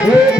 Hey,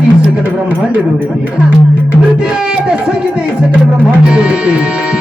ही सकल ब्रह्मांड डोळते नृत्यात संगीत ही सकल ब्रह्मांड डोळते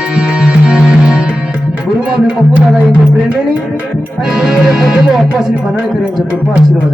गुरुमाने पप्पू दादा यांच्या आणि गुरुवारे मोठे यांच्या कृपा आशीर्वाद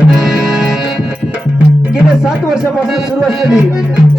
गेल्या सात वर्षापासून सुरू असलेली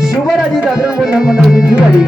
शिवराजी दादर गोंधळ मंडळ विठीवाडी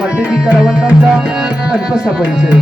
पार्टीची कलावंतांचा अल्पसा परिचय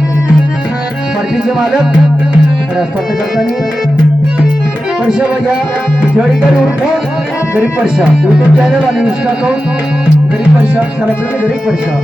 पार्टीचे मालक राजपाट करताना वर्षा माझ्या जळीकर उर्फ गरीब परशा. युट्यूब चॅनल आणि इंस्टा अकाउंट गरीब परशा. कलाप्रेमी गरीब परशा.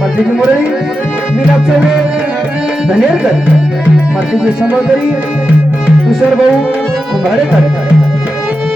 पार्टीची मुरळी. मीनाथ चौरे धनेरकर पार्टीचे समोरकरी तुषार भाऊ कुंभारेकर.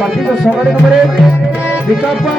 पार्टीचा सोगाडे नंबर एक विकाप्पा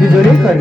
बिजोरीकर.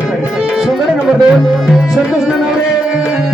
सोगाडे नंबर दोन संतोष नानावरे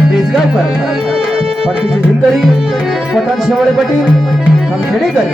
बेजगावकर पार्टीचे झिंकरी पठाण शेवाळे पाटील खामखेडेकर.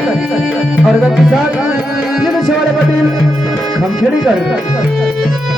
अर्धाची साथ शेवाळे पाटील खामखेडेकर.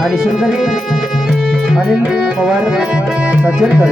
आणि सुंदरी अनिल पवार सज्जनकर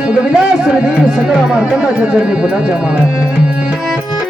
तुझं विलास हृदय सकळ मार्तंडाच्या चरणी गुणाच्या माळा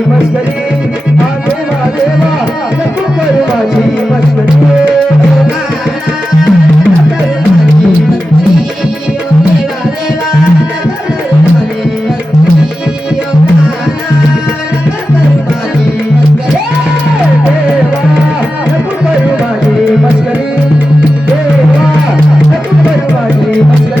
Thank you.